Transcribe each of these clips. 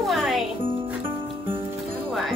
do I? How do I?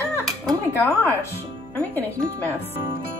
Ah, oh my gosh. I'm making a huge mess.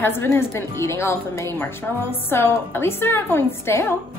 Husband has been eating all of the mini marshmallows, so at least they're not going stale.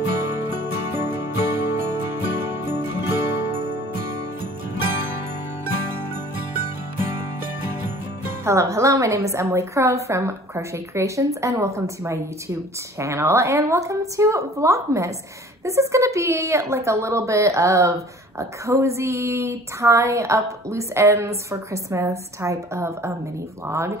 Hello, hello, my name is Emily Crow from Crowchet Creations and welcome to my YouTube channel and welcome to Vlogmas. This is gonna be like a little bit of a cozy tie up loose ends for Christmas type of a mini vlog.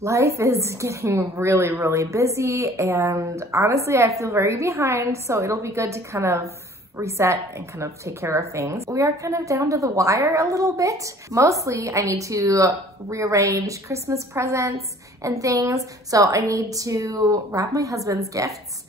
Life is getting really, really busy and honestly I feel very behind so it'll be good to kind of reset and kind of take care of things. We are kind of down to the wire a little bit. Mostly I need to rearrange Christmas presents and things. So I need to wrap my husband's gifts.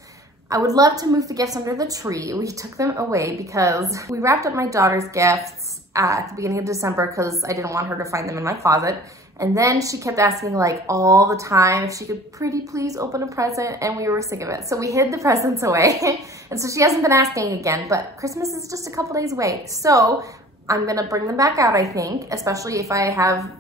I would love to move the gifts under the tree. We took them away because we wrapped up my daughter's gifts at the beginning of December because I didn't want her to find them in my closet. And then she kept asking like all the time if she could pretty please open a present and we were sick of it. So we hid the presents away. and so she hasn't been asking again, but Christmas is just a couple days away. So I'm gonna bring them back out, I think, especially if I have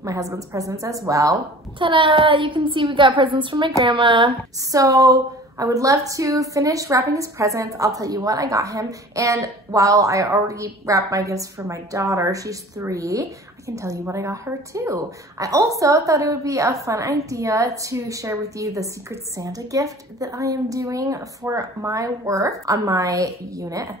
my husband's presents as well. Ta-da! You can see we got presents from my grandma. So I would love to finish wrapping his presents. I'll tell you what I got him. And while I already wrapped my gifts for my daughter, she's three, I can tell you what I got her too. I also thought it would be a fun idea to share with you the Secret Santa gift that I am doing for my work on my unit at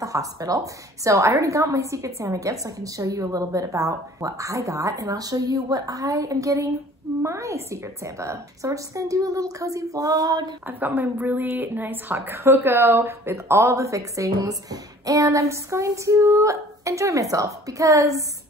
the hospital. So I already got my Secret Santa gift, so I can show you a little bit about what I got and I'll show you what I am getting my Secret Santa. So we're just gonna do a little cozy vlog. I've got my really nice hot cocoa with all the fixings and I'm just going to enjoy myself because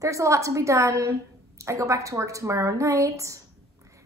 there's a lot to be done. I go back to work tomorrow night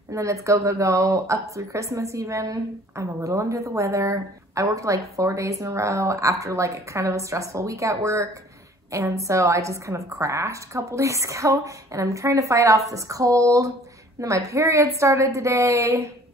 and then it's go, go, go up through Christmas even. I'm a little under the weather. I worked like four days in a row after like a kind of a stressful week at work. And so I just kind of crashed a couple days ago and I'm trying to fight off this cold. And then my period started today.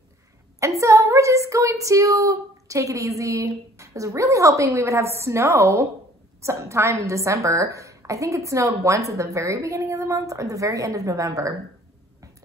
And so we're just going to take it easy. I was really hoping we would have snow sometime in December I think it snowed once at the very beginning of the month or the very end of November.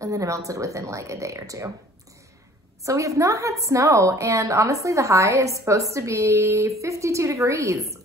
And then it melted within like a day or two. So we have not had snow and honestly the high is supposed to be 52 degrees.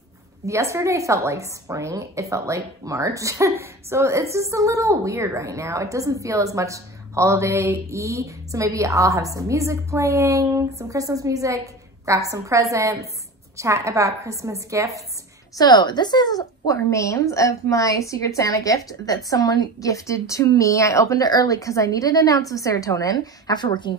Yesterday felt like spring. It felt like March. so it's just a little weird right now. It doesn't feel as much holiday-y. So maybe I'll have some music playing, some Christmas music, wrap some presents, chat about Christmas gifts. So this is what remains of my Secret Santa gift that someone gifted to me. I opened it early because I needed an ounce of serotonin after working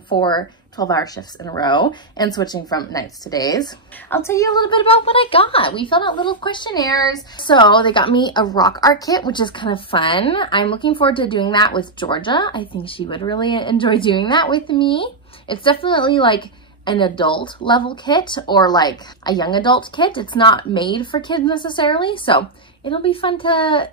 four 12-hour shifts in a row and switching from nights to days. I'll tell you a little bit about what I got. We filled out little questionnaires. So they got me a rock art kit, which is kind of fun. I'm looking forward to doing that with Georgia. I think she would really enjoy doing that with me. It's definitely like an adult level kit or like a young adult kit. It's not made for kids necessarily. So it'll be fun to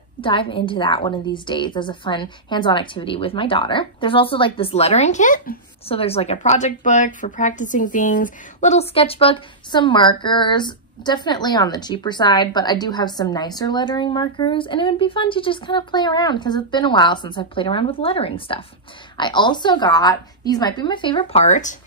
dive into that one of these days as a fun hands-on activity with my daughter. There's also like this lettering kit. So there's like a project book for practicing things, little sketchbook, some markers, definitely on the cheaper side, but I do have some nicer lettering markers and it would be fun to just kind of play around because it's been a while since I've played around with lettering stuff. I also got, these might be my favorite part,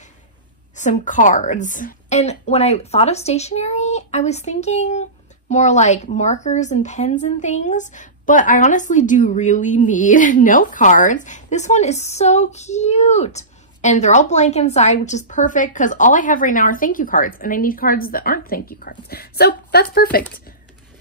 some cards. And when I thought of stationery, I was thinking more like markers and pens and things, but I honestly do really need note cards. This one is so cute. And they're all blank inside, which is perfect because all I have right now are thank you cards and I need cards that aren't thank you cards. So that's perfect.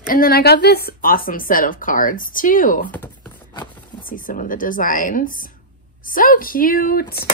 And then I got this awesome set of cards too. Let's see some of the designs. So cute.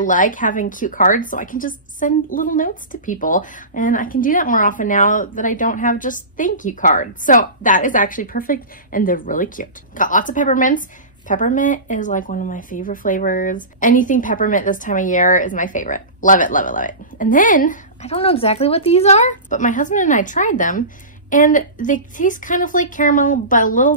Like having cute cards so I can just send little notes to people and I can do that more often now that I don't have just thank you cards. So that is actually perfect and they're really cute. Got lots of peppermints. Peppermint is like one of my favorite flavors. Anything peppermint this time of year is my favorite. Love it, love it, love it. And then, I don't know exactly what these are, but my husband and I tried them and they taste kind of like caramel, but a little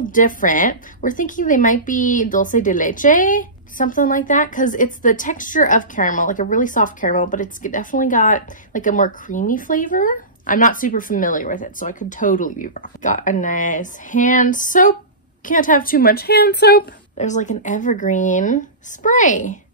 different. We're thinking they might be dulce de leche something like that because it's the texture of caramel like a really soft caramel but it's definitely got like a more creamy flavor. I'm not super familiar with it so i could totally be wrong. Got a nice hand soap. Can't have too much hand soap. There's like an evergreen spray.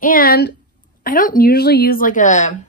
And i don't usually use like a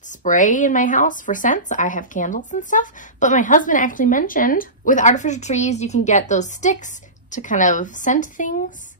spray in my house for scents. I have candles and stuff, but my husband actually mentioned with artificial trees, you can get those sticks to kind of scent things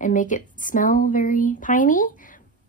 and make it smell very piney,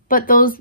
but those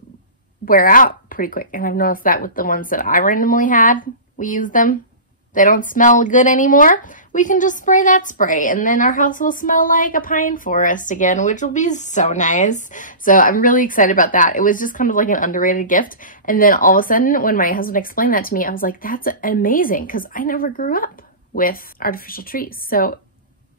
wear out pretty quick. And I've noticed that with the ones that I randomly had, we use them. They don't smell good anymore. We can just spray that spray and then our house will smell like a pine forest again, which will be so nice. So I'm really excited about that. It was just kind of like an underrated gift. And then all of a sudden, when my husband explained that to me, I was like, that's amazing because I never grew up with artificial trees. So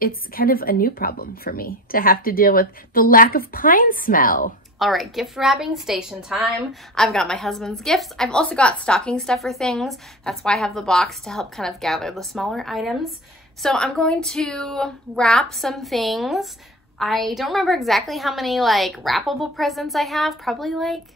it's kind of a new problem for me to have to deal with the lack of pine smell. All right, gift wrapping station time. I've got my husband's gifts. I've also got stocking stuffer things. That's why I have the box to help kind of gather the smaller items. So I'm going to wrap some things. I don't remember exactly how many like wrappable presents I have. Probably like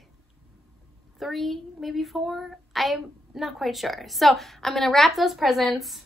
three, maybe four. I'm not quite sure. So I'm to wrap those presents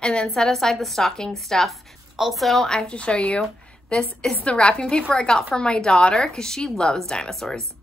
and then set aside the stocking stuff. Also, I have to show you, this is the wrapping paper I got from my daughter because she loves dinosaurs.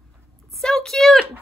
So cute!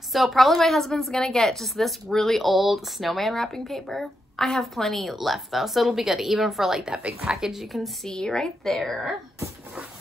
So probably my husband's gonna get just this really old snowman wrapping paper. I have plenty left though, so it'll be good even for like that big package you can see right there.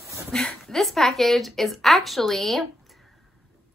this package is actually,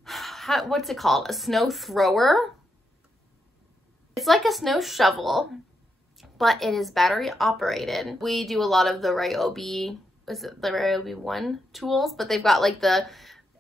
what's it called? A snow thrower. It's like a snow shovel, but it is battery operated. We do a lot of the Ryobi, is it the Ryobi 1 tools, but they've got like the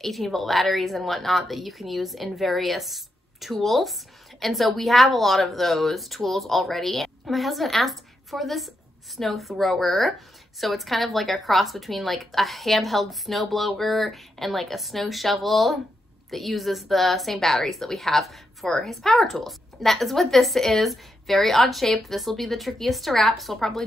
18 volt batteries and whatnot that you can use in various tools. And so we have a lot of those tools already. My husband asked for this snow thrower. So it's kind of like a cross between like a handheld snow blower and like a snow shovel that uses the same batteries that we have for his power tools that is what this is. Very odd shape. This will be the trickiest to wrap, so I'll probably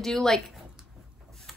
do like,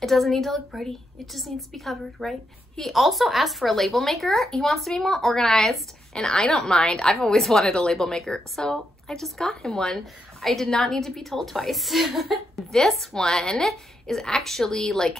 it doesn't need to look pretty. It just needs to be covered, right? He also asked for a label maker. He wants to be more organized, and I don't mind. I've always wanted a label maker, so I just got him one. I did not need to be told twice. this one is actually like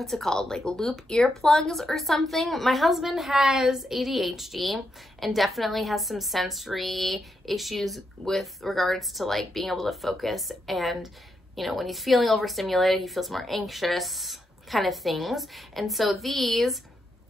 what's it called like loop earplugs or something? My husband has adhd and definitely has some sensory issues with regards to like being able to focus and you know when he's feeling overstimulated he feels more anxious kind of things. And so these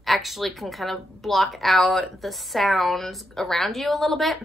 actually can kind of block out the sounds around you a little bit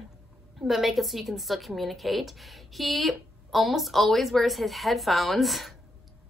but make it so you can still communicate. He almost always wears his headphones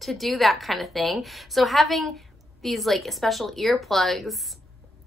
to do that kind of thing. So having these like special earplugs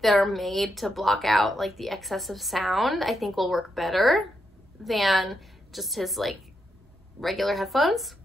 that are made to block out like the excessive sound, I think will work better than just his like regular headphones.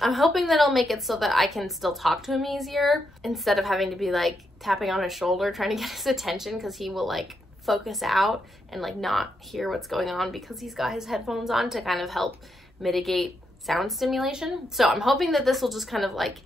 I'm hoping that it'll make it so that I can still talk to him easier instead of having to be like tapping on his shoulder trying to get his attention because he will like focus out and like not hear what's going on because he's got his headphones on to kind of help mitigate sound stimulation. So I'm hoping that this will just kind of like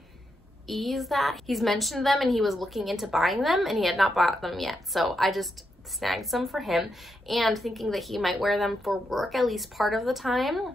ease that. He's mentioned them and he was looking into buying them and he had not bought them yet. So I just snagged some for him and thinking that he might wear them for work at least part of the time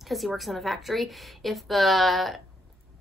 because he works in a factory. If the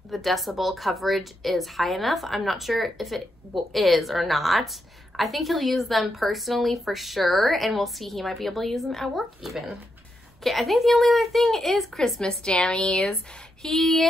the decibel coverage is high enough, I'm not sure if it is or not. I think he'll use them personally for sure and we'll see he might be able to use them at work even. Okay, I think the only other thing is Christmas jammies. He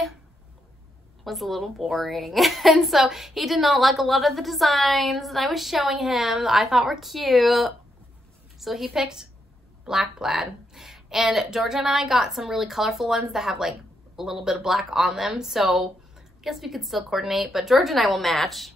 was a little boring. and so he did not like a lot of the designs that I was showing him that I thought were cute. So he picked black plaid. And Georgia and I got some really colorful ones that have like a little bit of black on them. So I guess we could still coordinate, but George and I will match.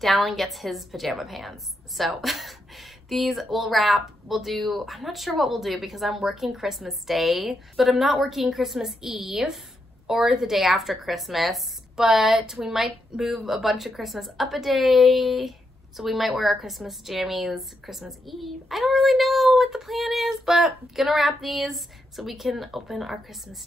Dallin gets his pajama pants. So these will wrap, we'll do, I'm not sure what we'll do because I'm working Christmas Day, but I'm not working Christmas Eve or the day after Christmas, but we might move a bunch of Christmas up a day. So we might wear our Christmas jammies Christmas Eve. I don't really know what the plan is, but gonna wrap these so we can open our Christmas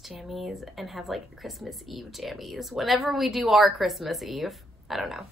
jammies and have like Christmas Eve jammies whenever we do our Christmas Eve. I don't know.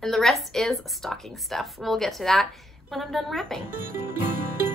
And the rest is stocking stuff. We'll get to that when I'm done wrapping.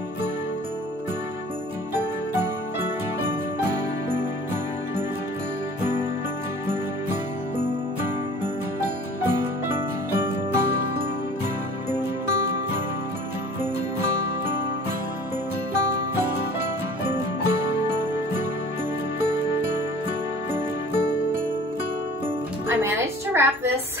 Wrap this.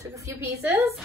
Took a few pieces,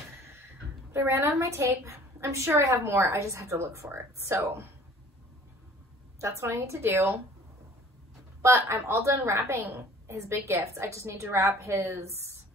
but I ran out of my tape. I'm sure I have more, I just have to look for it. So that's what I need to do. But I'm all done wrapping his big gifts. I just need to wrap his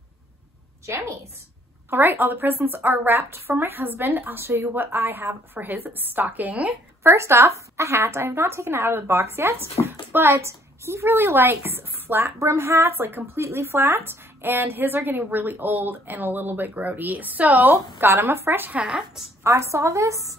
jammies. All right, all the presents are wrapped for my husband. I'll show you what I have for his stocking. First off, a hat. I have not taken it out of the box yet, but he really likes flat brim hats, like completely flat, and his are getting really old and a little bit grody. So got him a fresh hat. I saw this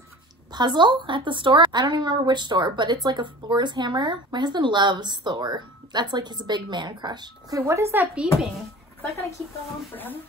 puzzle at the store. I don't even remember which store, but it's like a Thor's hammer. My husband loves Thor. That's like his big man crush. Okay, what is that beeping? Is that gonna keep going on forever?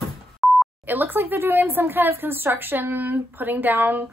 It looks like they're doing some kind of construction, putting down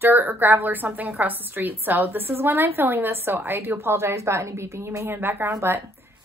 dirt or gravel or something across the street. So this is when I'm filming this, so I do apologize about any beeping you may hear in the background, but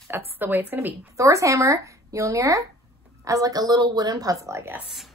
that's the way it's gonna be. Thor's hammer, Mjolnir, as like a little wooden puzzle, I guess.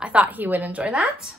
I thought he would enjoy that.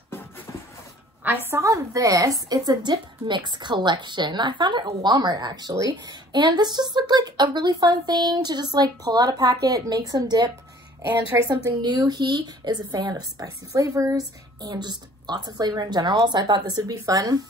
I saw this, it's a dip mix collection. I found it at Walmart actually. And this just looked like a really fun thing to just like pull out a packet, make some dip and try something new. He is a fan of spicy flavors and just lots of flavor in general. So I thought this would be fun.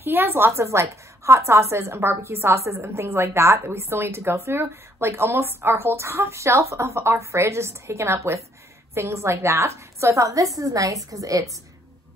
He has lots of like hot sauces and barbecue sauces and things like that that we still need to go through. Like almost our whole top shelf of our fridge is taken up with things like that. So I thought this is nice because it's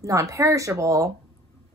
non-perishable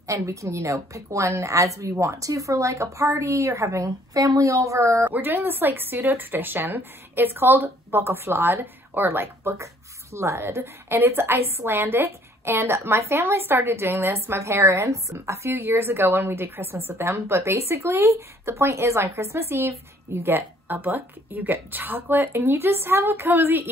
and we can, you know, pick one as we want to for like a party or having family over. We're doing this like pseudo tradition. It's called Bokaflod or like book flood and it's Icelandic and my family started doing this, my parents, a few years ago when we did Christmas with them. But basically, the point is on Christmas Eve, you get a book, you get chocolate, and you just have a cozy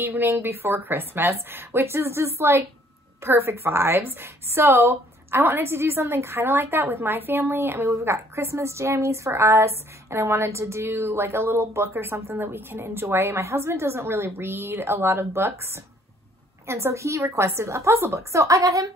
evening before Christmas, which is just like perfect vibes. So I wanted to do something kind of like that with my family. I mean, we've got Christmas jammies for us and I wanted to do like a little book or something that we can enjoy. My husband doesn't really read a lot of books. And so he requested a puzzle book. So I got him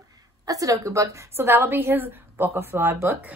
a Sudoku book. So that'll be his Bokaflod book.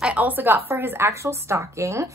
I also got for his actual stocking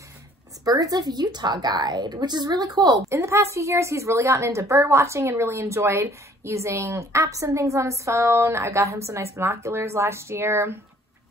Birds of Utah guide, which is really cool. In the past few years, he's really gotten into bird watching and really enjoyed using apps and things on his phone. I got him some nice binoculars last year.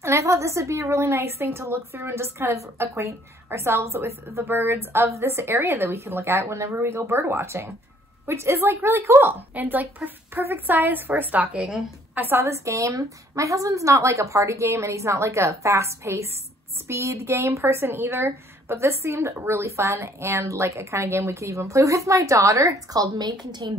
And I thought this would be a really nice thing to look through and just kind of acquaint ourselves with the birds of this area that we can look at whenever we go bird watching, which is like really cool and like per perfect size for a stocking. I saw this game. My husband's not like a party game and he's not like a fast paced speed game person either, but this seemed really fun and like a kind of game we could even play with my daughter. It's called May Contain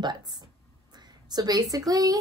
Butts. So basically,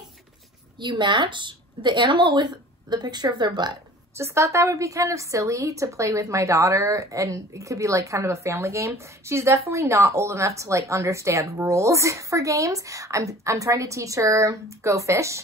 you match the animal with the picture of their butt. Just thought that would be kind of silly to play with my daughter and it could be like kind of a family game. She's definitely not old enough to like understand rules for games. I'm, I'm trying to teach her Go Fish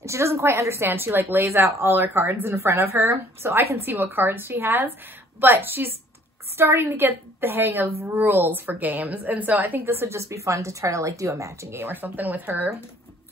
and she doesn't quite understand. She like lays out all her cards in front of her so I can see what cards she has, but she's starting to get the hang of rules for games. And so I think this would just be fun to try to like do a matching game or something with her.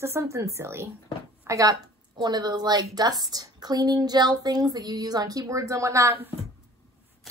Just something silly. I got one of those like dust cleaning gel things that you use on keyboards and whatnot.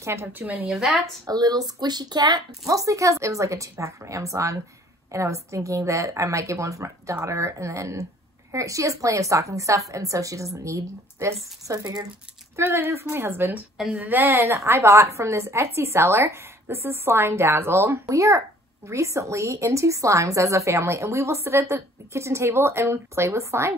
Can't have too many of that. A little squishy cat, mostly because it was like a two pack from Amazon. And I was thinking that I might give one for my daughter and then her, she has plenty of stocking stuff and so she doesn't need this. So I figured throw that in for my husband. And then I bought from this Etsy seller, this is Slime Dazzle. We are recently into slimes as a family and we will sit at the kitchen table and play with slime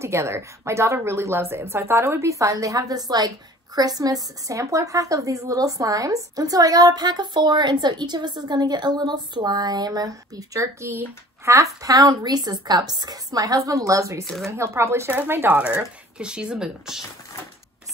together. My daughter really loves it and so I thought it would be fun. They have this like Christmas sampler pack of these little slimes. And so I got a pack of four and so each of us is gonna get a little slime. Beef jerky, half pound Reese's cups because my husband loves Reese's and he'll probably share with my daughter because she's a mooch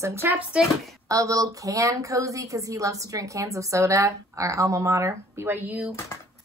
some chapstick, a little can cozy because he loves to drink cans of soda, our alma mater, BYU.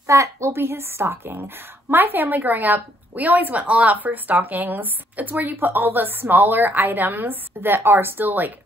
That will be his stocking. My family growing up, we always went all out for stockings. It's where you put all the smaller items that are still like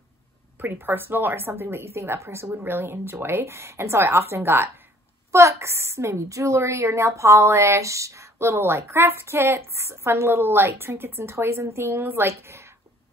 pretty personal or something that you think that person would really enjoy. And so I often got books, maybe jewelry or nail polish, little like craft kits, fun little like trinkets and toys and things. Like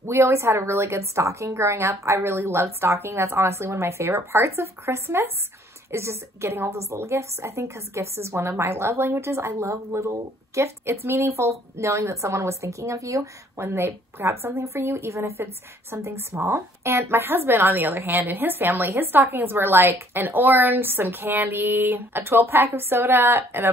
we always had a really good stocking growing up. I really loved stocking. That's honestly one of my favorite parts of Christmas is just getting all those little gifts. I think because gifts is one of my love languages. I love little gifts. It's meaningful knowing that someone was thinking of you when they grabbed something for you, even if it's something small. And my husband, on the other hand, in his family, his stockings were like an orange, some candy, a 12 pack of soda, and a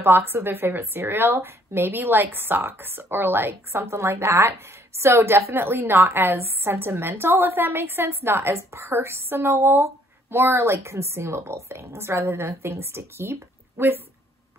box of their favorite cereal, maybe like socks or like something like that. So definitely not as sentimental, if that makes sense, not as personal, more like consumable things rather than things to keep. With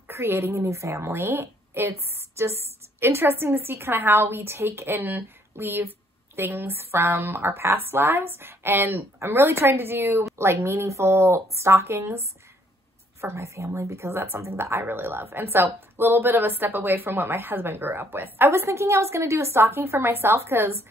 creating a new family, it's just interesting to see kind of how we take and leave things from our past lives. And I'm really trying to do like meaningful stockings for my family because that's something that I really love. And so a little bit of a step away from what my husband grew up with. I was thinking I was to do a stocking for myself because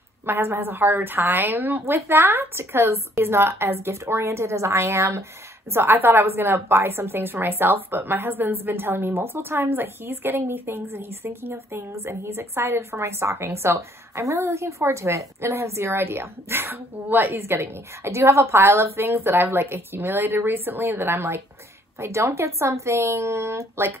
my husband has a harder time with that because he's not as gift oriented as I am. So I thought I was going to buy some things for myself, but my husband's been telling me multiple times that he's getting me things and he's thinking of things and he's excited for my stocking. So I'm really looking forward to it and I have zero idea what he's getting me. I do have a pile of things that I've like accumulated recently that I'm like, if I don't get something like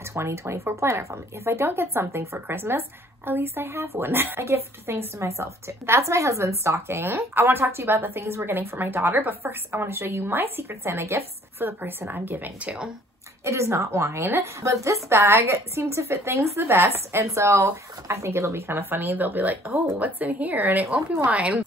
a 2024 planner from me, if I don't get something for Christmas, at least I have one. I gift things to myself too. That's my husband's stocking. I want to talk to you about the things we're getting for my daughter, but first I want to show you my Secret Santa gifts for the person I'm giving to. It is not wine, but this bag seemed to fit things the best. And so I think it'll be kind of funny. They'll be like, oh, what's in here? And it won't be wine.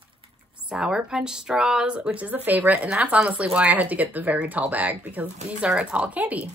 Sour Punch straws, which is a favorite. And that's honestly why I had to get the very tall bag because these are a tall candy.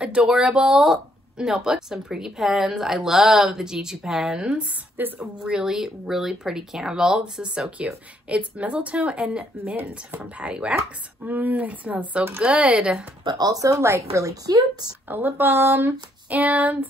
Adorable notebook, some pretty pens. I love the G2 pens. This really, really pretty candle. This is so cute. It's mistletoe and mint from Paddywax. Mmm, it smells so good, but also like really cute. A lip balm and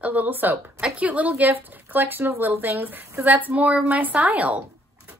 a little soap. A cute little gift collection of little things because that's more of my style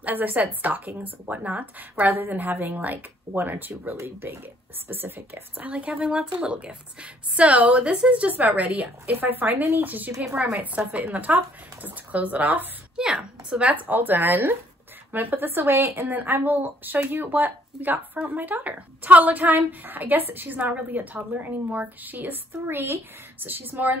as I said, stockings, whatnot, rather than having like one or two really big specific gifts. I like having lots of little gifts. So this is just about ready. If I find any tissue paper, I might stuff it in the top just to close it off. Yeah, so that's all done. I'm gonna put this away and then I will show you what we got for my daughter. Toddler time. I guess she's not really a toddler anymore because she is three. So she's more in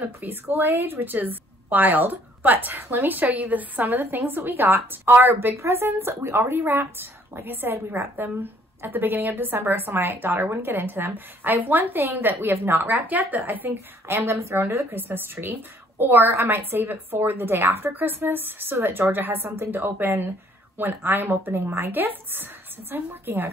the preschool age, which is wild. But let me show you some of the things that we got. Our big presents, we already wrapped. Like I said, we wrapped them at the beginning of December so my daughter wouldn't get into them. I have one thing that we have not wrapped yet that I think I am going to throw under the Christmas tree. Or I might save it for the day after Christmas so that Georgia has something to open when I'm opening my gifts since I'm working on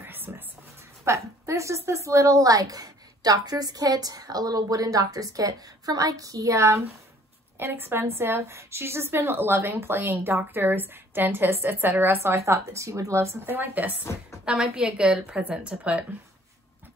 Christmas. But there's just this little like doctor's kit, a little wooden doctor's kit from Ikea. Inexpensive. She's just been loving playing doctors, dentists, etc. So I thought that she would love something like this. That might be a good present to put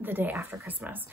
the day after Christmas.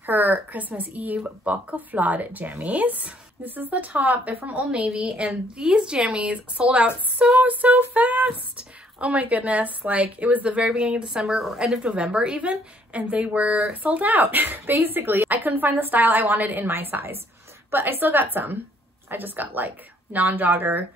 Her Christmas Eve Bokaflod jammies. This is the top. They're from Old Navy. And these jammies sold out so, so fast. Oh my goodness. Like it was the very beginning of December or end of November even. And they were sold out basically. I couldn't find the style I wanted in my size. But I still got some. I just got like non-jogger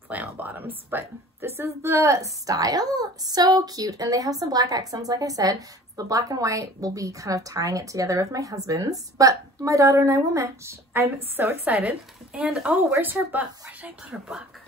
flannel bottoms. But this is the style. So cute. And they have some black accents like I said. The black and white will be kind of tying it together with my husband's, but my daughter and I will match. I'm so excited. And oh, where's her book? Where did I put her book?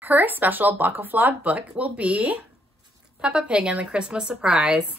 Her special Bokaflod book will be Peppa Pig and the Christmas Surprise.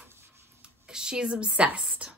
She's obsessed,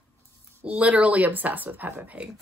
literally obsessed with Peppa Pig.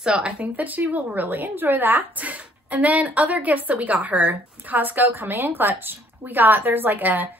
So I think that she will really enjoy that. And then other gifts that we got her, Costco coming in clutch. We got, there's like a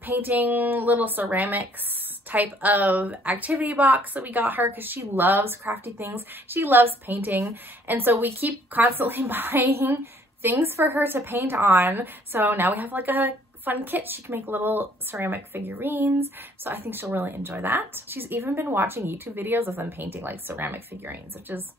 painting little ceramics type of activity box that we got her because she loves crafty things. She loves painting. And so we keep constantly buying things for her to paint on. So now we have like a fun kit. She can make little ceramic figurines. So I think she'll really enjoy that. She's even been watching YouTube videos of them painting like ceramic figurines, which is,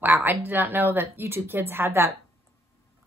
wow, I did not know that YouTube kids had that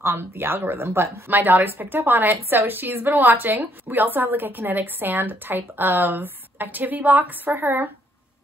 on the algorithm, but my daughter's picked up on it, so she's been watching. We also have like a kinetic sand type of activity box for her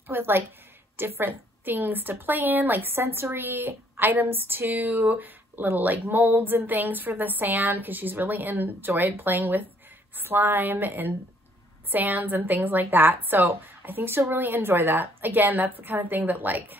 with like different things to play in, like sensory items too, little like molds and things for the sand because she's really enjoyed playing with slime and sands and things like that. So I think she'll really enjoy that. Again, that's the kind of thing that like,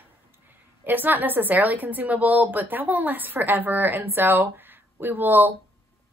it's not necessarily consumable, but that won't last forever. And so we will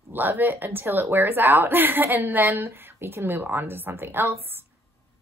love it until it wears out and then we can move on to something else,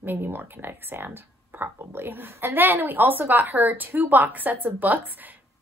maybe more kinetic sand, probably. And then we also got her two box sets of books.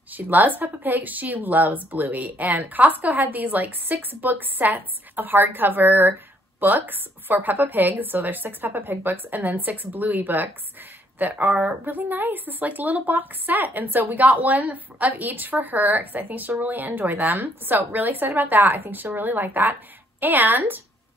She loves Peppa Pig. She loves Bluey. And Costco had these like six book sets of hardcover books for Peppa Pig. So there's six Peppa Pig books and then six Bluey books that are really nice. This like little box set. And so we got one of each for her because I think she'll really enjoy them. So really excited about that. I think she'll really like that. And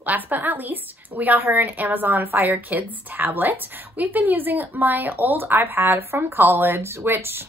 last but not least, we got her an Amazon Fire Kids tablet. We've been using my old iPad from college, which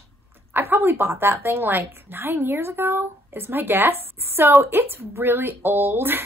I probably bought that thing like nine years ago is my guess. So it's really old.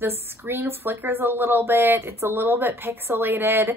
The screen flickers a little bit. It's a little bit pixelated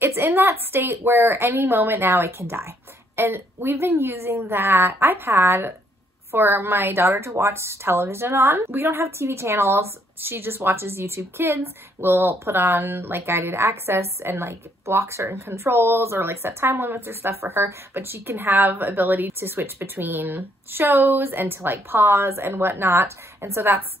it's in that state where any moment now it can die. And we've been using that iPad for my daughter to watch television on. We don't have TV channels. She just watches YouTube Kids. We'll put on like guided access and like block certain controls or like set time limits or stuff for her. But she can have ability to switch between shows and to like pause and whatnot. And so that's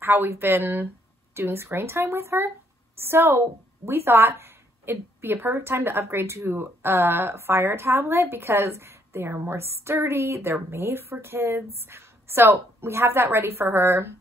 how we've been doing screen time with her. So we thought it'd be a perfect time to upgrade to a Fire tablet because they are more sturdy. They're made for kids. So we have that ready for her.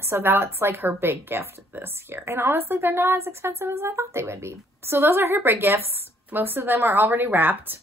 So that's like her big gift this year. And honestly, they're not as expensive as I thought they would be. So those are her big gifts. Most of them are already wrapped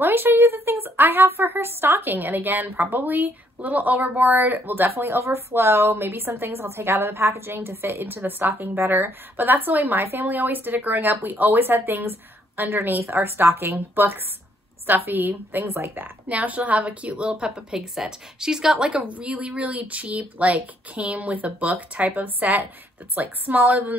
let me show you the things I have for her stocking. And again, probably a little overboard, will definitely overflow. Maybe some things I'll take out of the packaging to fit into the stocking better. But that's the way my family always did it growing up. We always had things underneath our stocking, books, stuffy, things like that. Now she'll have a cute little Peppa Pig set. She's got like a really, really cheap, like came with a book type of set that's like smaller than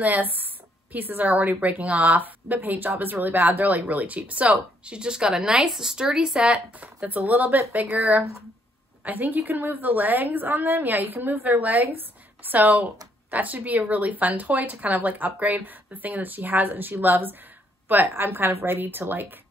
this. Pieces are already breaking off. The paint job is really bad. They're like really cheap. So she's just got a nice sturdy set that's a little bit bigger. I think you can move the legs on them. Yeah, you can move their legs. So that should be a really fun toy to kind of like upgrade the thing that she has and she loves, but I'm kind of ready to like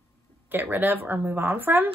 get rid of or move on from.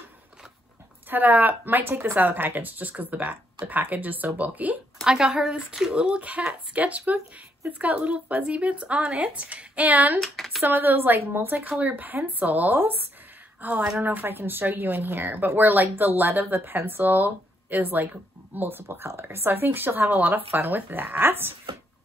Ta-da! Might take this out of the package just because the back the package is so bulky. I got her this cute little cat sketchbook. It's got little fuzzy bits on it and some of those like multicolored pencils. Oh, I don't know if I can show you in here, but where like the lead of the pencil is like multiple colors. So I think she'll have a lot of fun with that.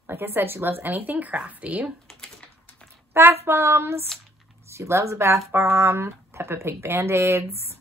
Like I said, she loves anything crafty. Bath bombs. She loves a bath bomb. Peppa Pig Band-Aids.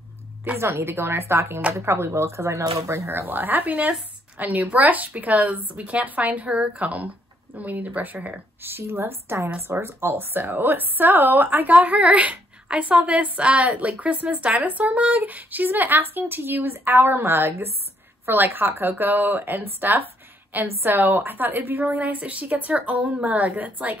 These don't need to go in our stocking, but they probably will because I know they'll bring her a lot of happiness. A new brush because we can't find her comb and we need to brush her hair. She loves dinosaurs also. So I got her, I saw this uh, like Christmas dinosaur mug. She's been asking to use our mugs for like hot cocoa and stuff. And so I thought it'd be really nice if she gets her own mug that's like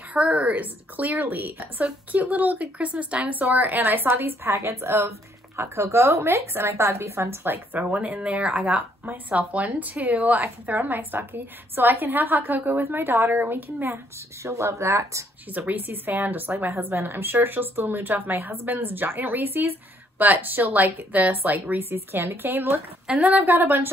hers, clearly. So cute little Christmas dinosaur. And I saw these packets of hot cocoa mix and I thought it'd be fun to like throw one in there. I got myself one too. I can throw in my stocking so I can have hot cocoa with my daughter and we can match. She'll love that. She's a Reese's fan just like my husband. I'm sure she'll still mooch off my husband's giant Reese's but she'll like this like Reese's candy cane look. And then I've got a bunch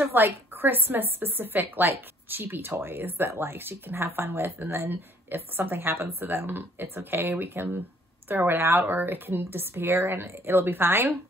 of like Christmas specific like cheapy toys that like she can have fun with and then if something happens to them, it's okay. We can throw it out or it can disappear and it'll be fine.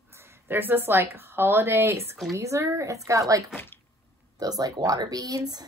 There's this like holiday squeezer. It's got like those like water beads.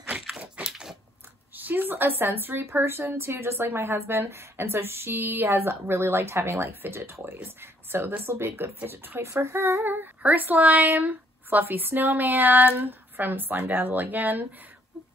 She's a sensory person too, just like my husband. And so she has really liked having like fidget toys. So this will be a good fidget toy for her. Her slime, fluffy snowman from Slime Dazzle again.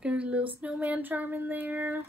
There's a little snowman charm in there.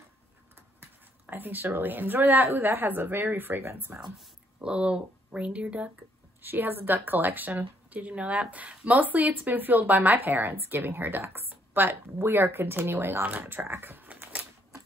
I think she'll really enjoy that. Ooh, that has a very fragrant smell. Little reindeer duck. She has a duck collection. Did you know that? Mostly it's been fueled by my parents giving her ducks, but we are continuing on that track.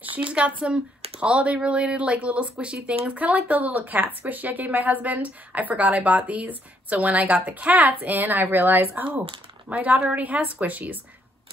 She's got some holiday related like little squishy things, kind of like the little cat squishy I gave my husband. I forgot I bought these. So when I got the cats in, I realized, oh, my daughter already has squishies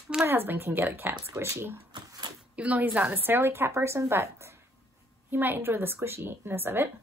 my husband can get a cat squishy. Even though he's not necessarily a cat person, but he might enjoy the squishiness of it.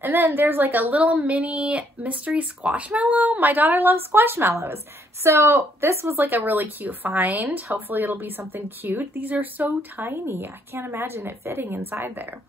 And then there's like a little mini mystery squishmallow. My daughter loves squishmallows. So this was like a really cute find. Hopefully it'll be something cute. These are so tiny. I can't imagine it fitting inside there.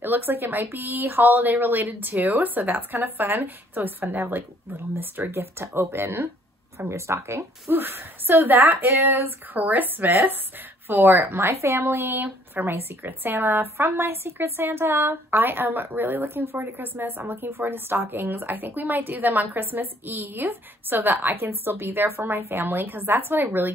It looks like it might be holiday related too, so that's kind of fun. It's always fun to have like little mystery gift to open from your stocking. Oof. So that is Christmas for my family, for my Secret Santa, from my Secret Santa. I am really looking forward to Christmas. I'm looking forward to stockings. I think we might do them on Christmas Eve so that I can still be there for my family because that's what I really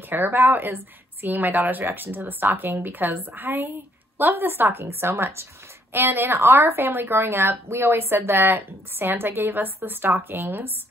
care about is seeing my daughter's reaction to the stocking because I love the stocking so much. And in our family growing up, we always said that Santa gave us the stockings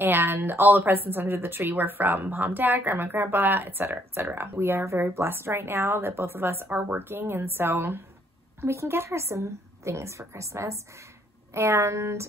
and all the presents under the tree were from mom, dad, grandma, grandpa, etc., etc. We are very blessed right now that both of us are working, and so we can get her some things for Christmas. And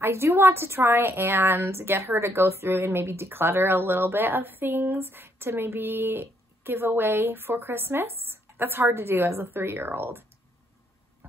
I do want to try and get her to go through and maybe declutter a little bit of things to maybe give away for Christmas. That's hard to do as a three-year-old.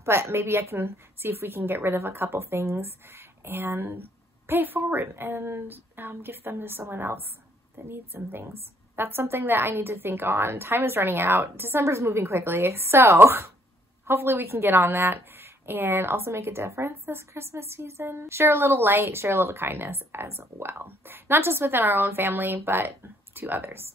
But maybe I can see if we can get rid of a couple things and pay forward and um, give them to someone else that needs some things. That's something that I need to think on. Time is running out. December's moving quickly. So hopefully we can get on that and also make a difference this Christmas season. Share a little light, share a little kindness as well. Not just within our own family, but to others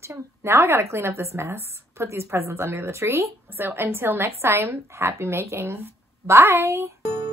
too. Now I gotta clean up this mess, put these presents under the tree. So until next time, happy making. Bye.